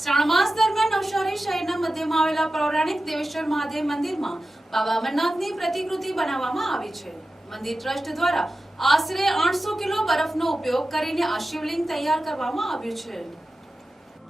શ્રાવણ દરમિયાન નવસારી શહેરના મધ્યમાં આવેલા પૌરાણિક દેવેશ્વર મહાદેવ મંદિરમાં બાબા અમરનાથની પ્રતિકૃતિ બનાવવામાં આવી છે. મંદિર ટ્રસ્ટ દ્વારા આશરે આઠસો કિલો બરફનો ઉપયોગ કરીને આ શિવલિંગ તૈયાર કરવામાં આવ્યું છે.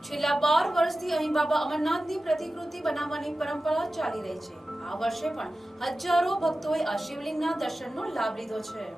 છેલ્લા બાર વર્ષથી અહીં બાબા અમરનાથની પ્રતિકૃતિ બનાવવાની પરંપરા ચાલી રહી છે. આ વર્ષે પણ હજારો ભક્તોએ આ શિવલિંગના દર્શનનો લાભ લીધો છે.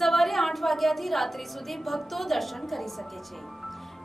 સવારે આઠ વાગ્યાથી રાત્રિ સુધી ભક્તો દર્શન કરી શકે છે.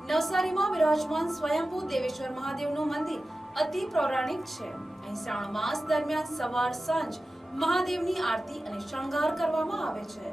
નવસારીમાં વિરાજમાન સ્વયંભૂ દેવેશ્વર મહાદેવનું મંદિર અતિ પૌરાણિક છે. અહીં શ્રાવણ માસ દરમિયાન સવાર સાંજ મહાદેવની આરતી અને શણગાર કરવામાં આવે છે.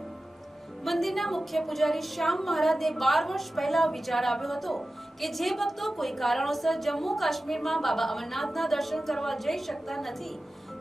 મંદિરના મુખ્ય પૂજારી શ્યામ મહારાજને બાર વર્ષ પહેલા વિચાર આવ્યો હતો કે જે ભક્તો કોઈ કારણોસર જમ્મુ કાશ્મીરમાં બાબા અમરનાથના દર્શન કરવા જઈ શકતા નથી,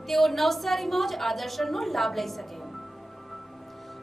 તેઓ નવસારીમાં જ આ દર્શનનો લાભ લઈ શકે.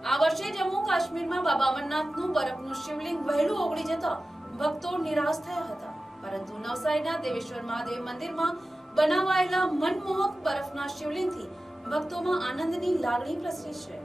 આ વર્ષે જમ્મુ કાશ્મીરમાં બાબા અમરનાથનું બરફનું શિવલિંગ વહેલું ઓગળી જતા ભક્તો નિરાશ થયા હતા. પરંતુ નવસારીના દેવેશ્વર મહાદેવ મંદિરમાં બનાવાયેલા મનમોહક બરફના શિવલિંગથી ભક્તોમાં આનંદની લાગણી પ્રસરી છે.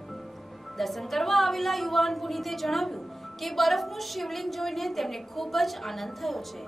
દર્શન કરવા આવેલા યુવાન પુનિતે જણાવ્યું કે બરફનું શિવલિંગ જોઈને તેમને ખૂબ જ આનંદ થયો છે.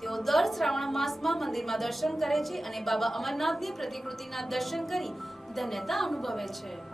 તેઓ દર શ્રાવણ માસમાં મંદિરમાં દર્શન કરે છે અને બાબા અમરનાથની પ્રતિકૃતિના દર્શન કરી ધન્યતા અનુભવે છે.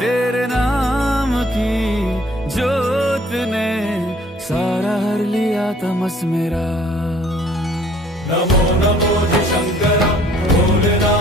तेरे नाम की जोत ने सारा हर लिया तमस मेरा नमो नमो जि शङ्कर भोलेनाथ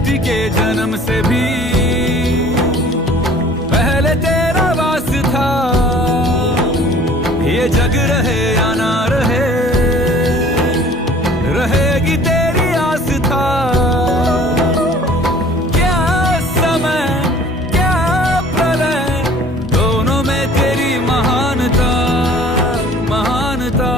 सृष्टि के जन्म से भी पहले तेरा वास था ये जग रहे या ना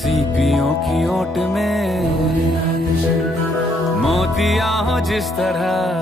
सीपियों की ओट में। मोतिया हो जिस तरह।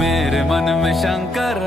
मेरे मन में शंकर।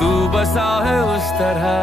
तू बसा है उस तरह।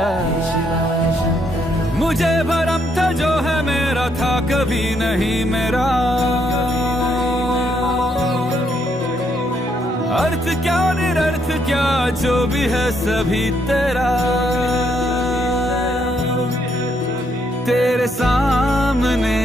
मुझे भरम था जो है मेरा था, कभी नहीं मेरा। अर्थ क्या निरर्थ क्या, जो भी है सभी तेरा। तेरे सामने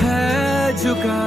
है झुका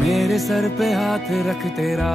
मेरे सर पे हाथ रख तेरा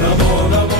नमो नमो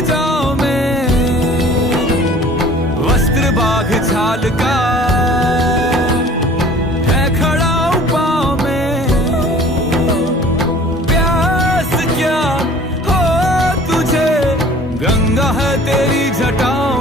जाओ मैं वस्त्र बाघ छाल का है खड़ा में। प्यास क्या हो तुझे? गंगा तेरी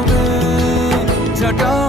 में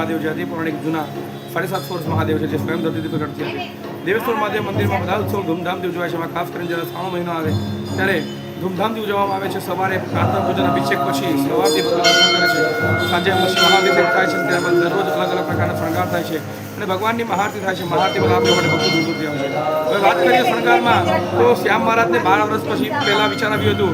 મહાદેવ જે હતી, પૌરાણિક જૂના સાડી સાત વર્ષ મહાદેવ છે, જે સ્વયં ધરતીથી પ્રગટતી હતી. દેવેશ્વર મહાદેવ મંદિરમાં બધા ઉત્સવ ધૂમધામથી ઉજવાય છે. એમાં ખાસ કરીને જ્યારે શ્રાવણ મહિનો આવે, ત્યારે ધૂમધામથી ઉજવવામાં આવે છે. સવારે પ્રાર્થના પૂજન અભિષેક પછી સવારથી ભગવાન કરે છે. સાંજે પછી મહાભિષેક થાય છે ત્યારબાદ દરરોજ અલગ અલગ પ્રકારના શણગાર થાય છે. અને ભગવાનની મહારતી થાય છે. મહારતી બધા આપણે માટે ભક્તો દૂર આવે છે. હવે વાત કરીએ શણગારમાં, તો શ્યામ મહારાજને બાર વર્ષ પછી પહેલાં વિચાર આવ્યું હતું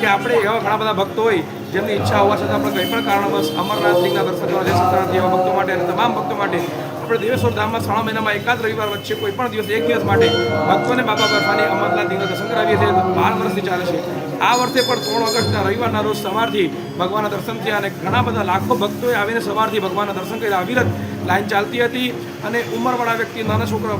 કે આપણે એવા ઘણા બધા ભક્તો હોય જેમની ઈચ્છા હોવા છતાં આપણે કંઈ પણ કારણવશ અમરનાથજીના દર્શન કરવા જઈ શકતા નથી એવા ભક્તો માટે અને તમામ ભક્તો માટે આપણે દેવેશ્વર ધામમાં સાડા મહિનામાં એકાદ રવિવાર વચ્ચે કોઈ પણ દિવસ એક દિવસ માટે ભક્તોને બાબા બરફાની અમરનાથજીના દર્શન કરાવીએ છીએ. બાર વર્ષથી ચાલે છે. આ વર્ષે પણ ત્રણ ઓગસ્ટના રવિવારના રોજ સવારથી ભગવાનના દર્શન થયા અને ઘણા બધા લાખો ભક્તોએ આવીને સવારથી ભગવાનના દર્શન કર્યા. અવિરત લાઈન ચાલતી હતી અને ઉંમરવાળા વ્યક્તિ, નાના છોકરાઓ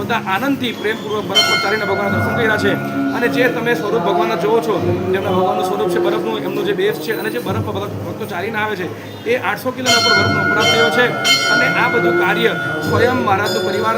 બધા આનંદથી, પ્રેમપૂર્વક બરફ પર ચાલીને ભગવાનના દર્શન કર્યા છે. અને જે તમે સ્વરૂપ ભગવાનના જોવો છો જેમના ભગવાનનું સ્વરૂપ છે બરફનું, એમનું જે બેસ છે અને જે બરફ ભક્તો ચાલીને આવે છે, એ આઠસો કિલોના પર બરફનો વપરાશ થયો છે. અને આ બધું કાર્ય સ્વયં મહારાજનું પરિવાર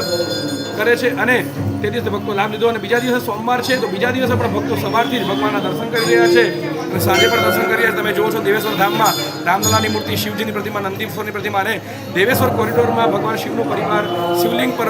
કરે છે અને તે દિવસે ભક્તો લાભ લીધો અને બીજા દિવસે સોમવાર છે, તો બીજા દિવસે પણ ભક્તો સવારથી જ ભગવાનના દર્શન કરી રહ્યા છે. અને સાંજે પણ દર્શન કરી રહ્યા તમે જુઓ છો દેવેશ્વર ધામમાં રામલલાની મૂર્તિ શિવજીની પ્રતિમા, નંદીશ્વરની પ્રતિમા અને દેવેશ્વર કોરિડોરમાં ભગવાન શિવનો પરિવાર શિવલિંગ પર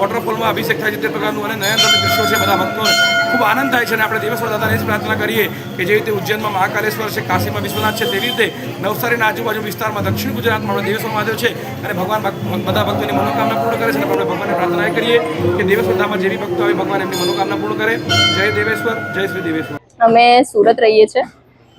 વોટરફોલમાં અભિષેક થાય છે તે પ્રકારનું અને નયનરમ્ય દ્રશ્યો છે બધા ભક્તોને ખૂબ આનંદ થાય છે અને આપણે દેવેશ્વર દાદાને જ પ્રાર્થના કરીએ કે જે રીતે ઉજ્જૈનમાં મહાકાલેશ્વર છે, કાશીમાં વિશ્વનાથ છે, તેવી રીતે નવસારીના આજુબાજુ વિસ્તારમાં દક્ષિણ ગુજરાતમાં આપણે દેવેશ્વર મહાદેવ છે અને ભગવાન બધા ભક્તોની મનોકામના પૂર્ણ કરે છે અને આપણે ભગવાનને પ્રાર્થના કરીએ કે દેવેશ્વર ધામમાં જેવી ભક્તો આવે, ભગવાન એમની મનોકામના પૂર્ણ કરે. જય દેવેશ્વર, જય શ્રી દેવેશ્વર. અમે સુરત રહીએ છીએ.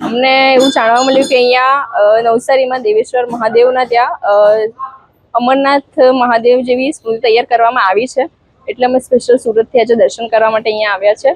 અમને એવું જાણવા મળ્યું કે અહીંયા નવસારીમાં દેવેશ્વર મહાદેવના ત્યાં અમરનાથ મહાદેવ જેવી સ્કૂલ તૈયાર કરવામાં આવી છે. એટલે અમે સ્પેશિયલ સુરતથી આજે દર્શન કરવા માટે અહીંયા આવ્યા છે.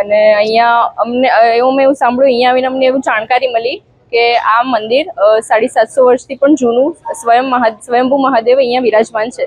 અને અહીંયા અમને એવું મેં એવું સાંભળ્યું, અહીંયા આવીને અમને એવું જાણકારી મળી કે આ મંદિર સાડી સાતસો વર્ષથી પણ જૂનું, સ્વયં સ્વયંભૂ મહાદેવ અહીંયા વિરાજમાન છે.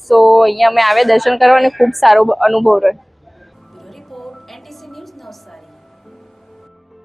સો અહીંયા અમે આવ્યા, દર્શન કરવા અને ખૂબ સારો અનુભવ રહ્યો.